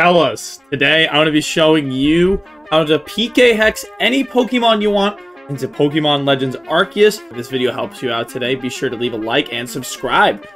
Fellas, today I'm going to be showing you how to PKHex any Pokemon you want into Pokemon Legends Arceus. If this video helps you out today, be sure to leave a like and subscribe.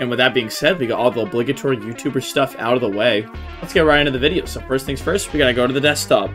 And with that being said, we got all the obligatory YouTuber stuff out of the way. Let's get right into the video. So first things first, we gotta go to the desktop.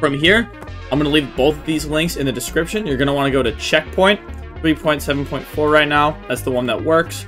From here, I'm gonna leave both of these links in the description. You're gonna wanna go to Checkpoint 3.7.4 right now. That's the one that works.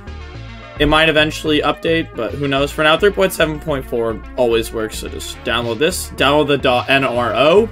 It might eventually update, but who knows. For now, 3.7.4 always works, so just download this. Download the .nro.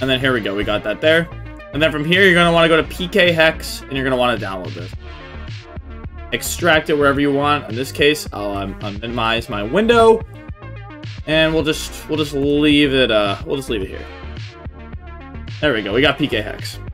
And then here we go, we got that there. And then from here, you're going to want to go to PKHex, and you're going to want to download this. Extract it wherever you want. In this case, I'll, um, I'll minimize my window, and we'll just we'll just leave it. Uh, we'll just leave it here. There we go. We got PKHex.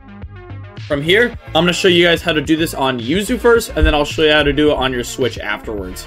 From here, I'm going to show you guys how to do this on Yuzu first, and then I'll show you how to do it on your Switch afterwards.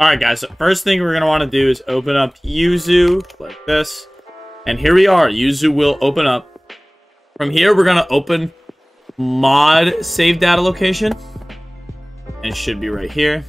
Alright guys, so first thing we're going to want to do is open up Yuzu like this. And here we are, Yuzu will open up. From here, we're going to open mod save data location. And it should be right here.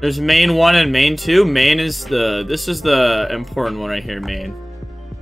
There's main 1 and main 2. Main is the, this is the important one right here, main.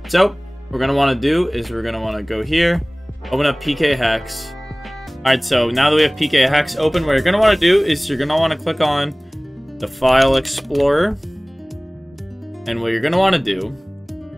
So, what we're going to want to do is we're going to want to go here, open up PKHex, Alright, so now that we have PKHex open, what you're going to want to do is you're going to want to click on the File Explorer. And what you're going to want to do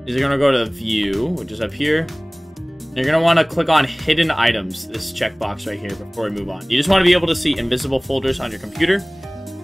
is you're going to go to View, which is up here. You're going to want to click on Hidden Items, this checkbox right here, before we move on. You just want to be able to see invisible folders on your computer.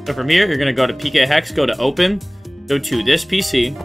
So from here, you're going to go to PKHex, go to Open, go to this PC,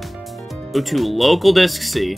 go to Local Disk C,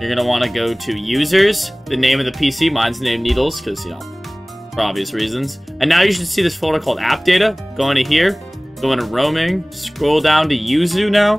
you're going to want to go to users, the name of the PC. Mine's named Needels because, you know, for obvious reasons. And now you should see this folder called app data. Go into here, go into roaming, scroll down to Yuzu now.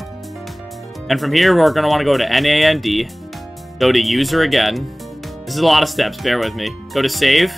And from here, we're going to want to go to NAND, go to user again. This is a lot of steps, bear with me. Go to save,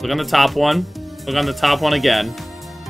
look on the top one, look on the top one again.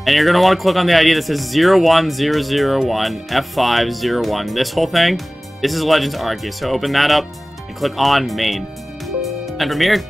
And you're going to want to click on the ID that says 01001 F501. This whole thing this is Legends Arceus, so open that up and click on main. And from here,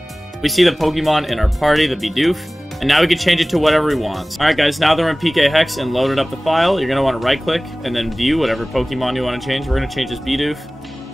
we see the Pokemon in our party, the Bidoof, and now we can change it to whatever we want. Alright guys, now that we're in PKHex and loaded up the file, you're going to want to right click and then view whatever Pokemon you want to change. We're going to change this Bidoof.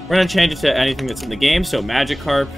We're going to change it to anything that's in the game, so Magikarp.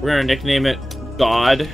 We're going to nickname it God.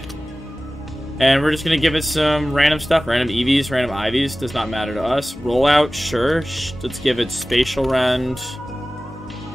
And we're just going to give it some random stuff. Random EVs, random IVs. Does not matter to us. Rollout, sure. Let's give it Spatial Rend.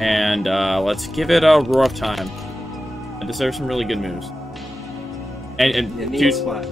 And uh, let's give it a roar of time. It deserves some really good moves. And, and dude, splat.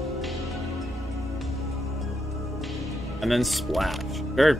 And then splash. Very.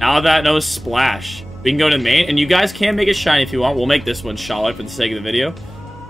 Now that knows splash. We can go to main, and you guys can make it shiny if you want. We'll make this one solid for the sake of the video.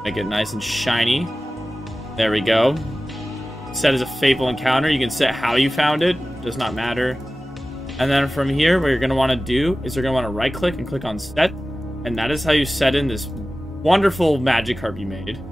Make it nice and shiny. There we go. Set as a fateful encounter. You can set how you found it. Does not matter. And then from here, what you're going to want to do is you're going to want to right click and click on set. And that is how you set in this wonderful magic Magikarp you made.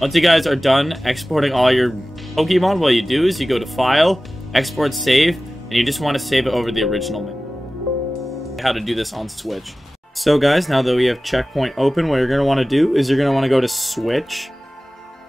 Once you guys are done exporting all your Pokemon, what you do is you go to File, Export Save, and you just want to save it over the original menu. How to do this on Switch. So guys, now that we have Checkpoint open, what you're going to want to do is you're going to want to go to Switch.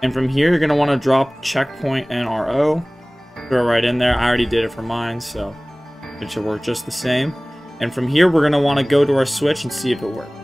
And from here, you're going to want to drop Checkpoint NRO. Throw it right in there. I already did it for mine, so it should work just the same. And from here, we're going to want to go to our Switch and see if it works.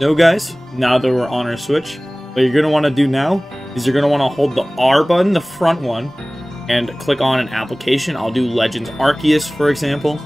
So guys, now that we're on our Switch, what you're going to want to do now is you're going to want to hold the R button, the front one, and click on an application. I'll do Legends Arceus, for example.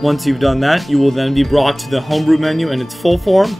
Once you've done that, you will then be brought to the homebrew menu in its full form.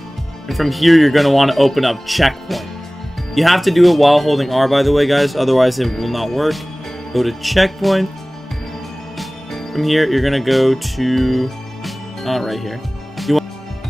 And from here, you're going to want to open up Checkpoint. You have to do it while holding R, by the way, guys. Otherwise, it will not work. Go to Checkpoint. From here, you're going to go to... Not right here.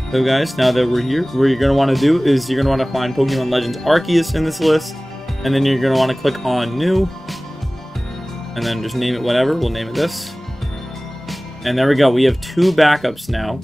So guys, now that we're here, what you're going to want to do is you're going to want to find Pokemon Legends Arceus in this list. And then you're going to want to click on New. And then just name it whatever. We'll name it this. And there we go. We have two backups now.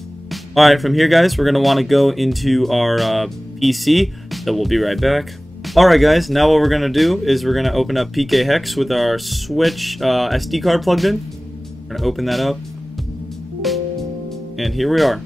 Alright, from here guys, we're going to want to go into our uh, PC. So we'll be right back. Alright guys, now what we're going to do is we're going to open up PKHex with our Switch uh, SD card plugged in. We're going to open that up. And here we are.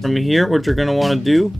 From here, what you're going to want to do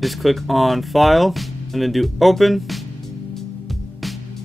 is click on File, and then do Open.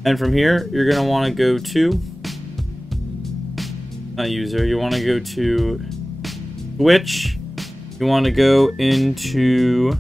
And from here, you're going to want to go to not user. You want to go to Switch. You want to go into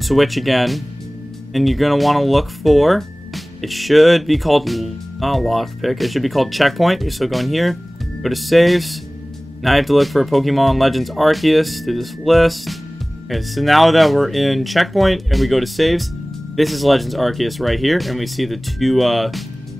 Switch again. And you're going to want to look for, it should be called, not lockpick, it should be called checkpoint. So go in here, go to saves. Now I have to look for Pokemon Legends Arceus through this list. Okay, so now that we're in checkpoint and we go to saves, this is Legends Arceus right here. And we see the two uh,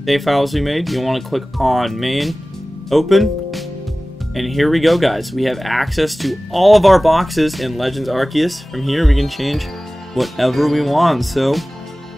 save files we made. You want to click on main open. And here we go, guys. We have access to all of our boxes in Legends Arceus. From here, we can change whatever we want. So,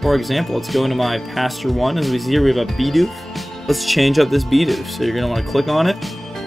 for example, let's go into my Pasture 1. As we see here, we have a Bidoof. Let's change up this Bidoof. So you're going to want to click on it,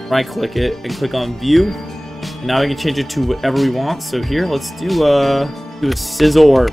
right-click it, and click on View. And now we can change it to whatever we want. So here, let's do, uh, do a Scizor.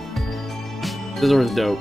Scizor is dope.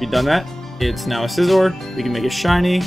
We've done that. It's now a Scizor. We can make it shiny.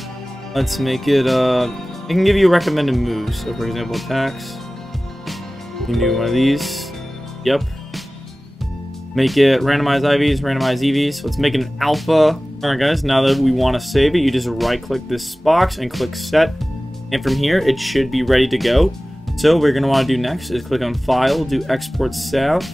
Let's make it, uh, it can give you recommended moves. So, for example, attacks. You can do one of these. Yep. Make it randomize IVs, randomize EVs. Let's make it an alpha. Alright guys, now that we want to save it, you just right click this box and click set. And from here, it should be ready to go. So what we're going to want to do next is click on file, do export sav,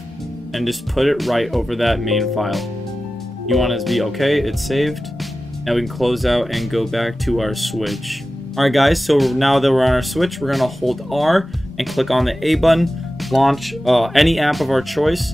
and just put it right over that main file. You want it to be okay, it's saved. Now we can close out and go back to our switch. Alright guys, so now that we're on our switch, we're going to hold R and click on the A button, launch uh, any app of our choice,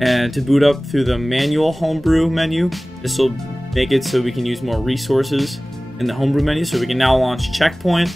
and to boot up through the manual homebrew menu, this will make it so we can use more resources in the homebrew menu. So we can now launch checkpoint.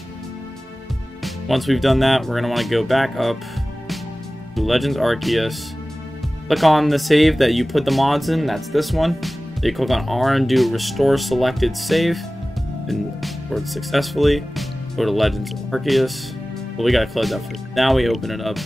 Once we've done that, we're going to want to go back up to Legends Arceus. Click on the save that you put the mods in, that's this one. So you click on R and do restore selected save and record successfully. Go to Legends Arceus. Well, we gotta close that first. Now we open it up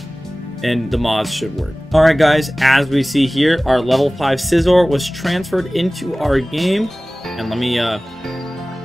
and the mods should work. Alright guys, as we see here, our level 5 Scizor was transferred into our game. And let me uh,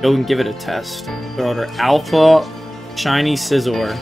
go and give it a test. Put out our Alpha Shiny Scizor.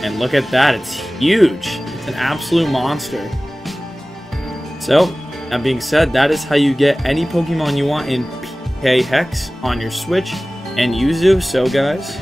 And look at that, it's huge. It's an absolute monster. So, that being said, that is how you get any Pokemon you want in PKHex on your Switch and Yuzu. So guys,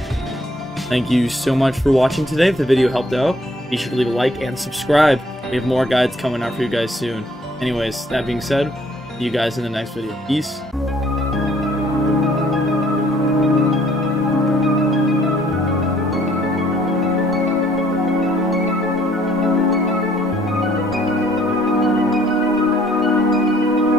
thank you so much for watching today. If the video helped out, be sure to leave a like and subscribe. We have more guides coming out for you guys soon. Anyways, that being said, see you guys in the next video. Peace.